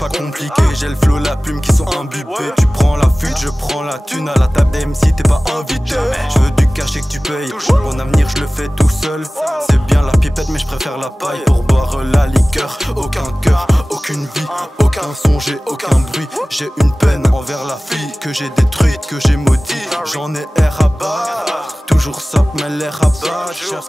pas compliqué. J'ai le flow, la plume qui sont imbibés. Tu prends la fuite, je prends la thune à la table des MC, t'es pas invité. Je veux du cash et que tu payes. Mon avenir, je le fais tout seul. C'est bien la pipette, mais je préfère la paille pour boire la liqueur. Aucun cœur, aucune vie, aucun son, j'ai aucun bruit. J'ai une peine envers la fille que j'ai détruite, que j'ai maudit. J'en ai air à bas. Toujours sop, mais l'air à bas. Je ce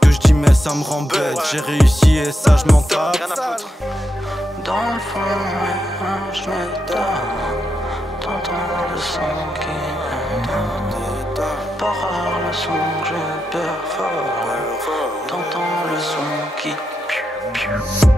que je dis, mais ça me rend bête. J'ai réussi et ça, je m'en tape. Dans le fond, je m'étonne. T'entends le son qui Par le son que je perfore. T'entends le son qui.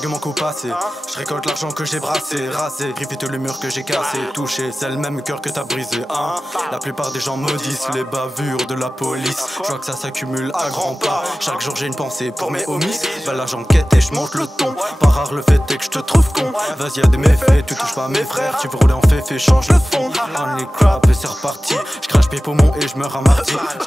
Je récolte l'argent que j'ai brassé, rasé, tous les murs que j'ai cassé, touché. C'est le même cœur que t'as brisé, hein. La plupart des gens maudissent les bavures de la police. Je vois que ça s'accumule à grands pas. Chaque jour j'ai une pensée pour mes homies. Va là j'enquête et je monte le ton. Pas rare le fait est que je te trouve con. Vas-y y'a des méfaits, tu touches pas mes frères. Tu veux rouler en fait, change le fond. Only crap et c'est reparti. Je crache mes poumons et je meurs à mardi. Je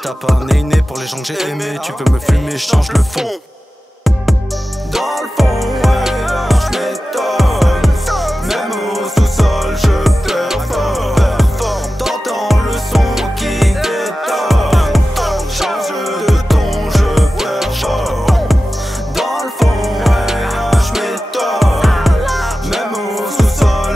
tape un pour les gens que j'ai aimés. Tu veux me fumer, change le fond.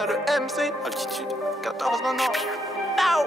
Tu connais le MC Altitude. 14 non non. Now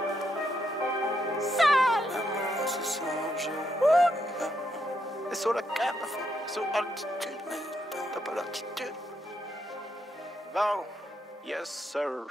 Et sur la canne Sur altitude. T'as pas l'altitude? Now Yes sir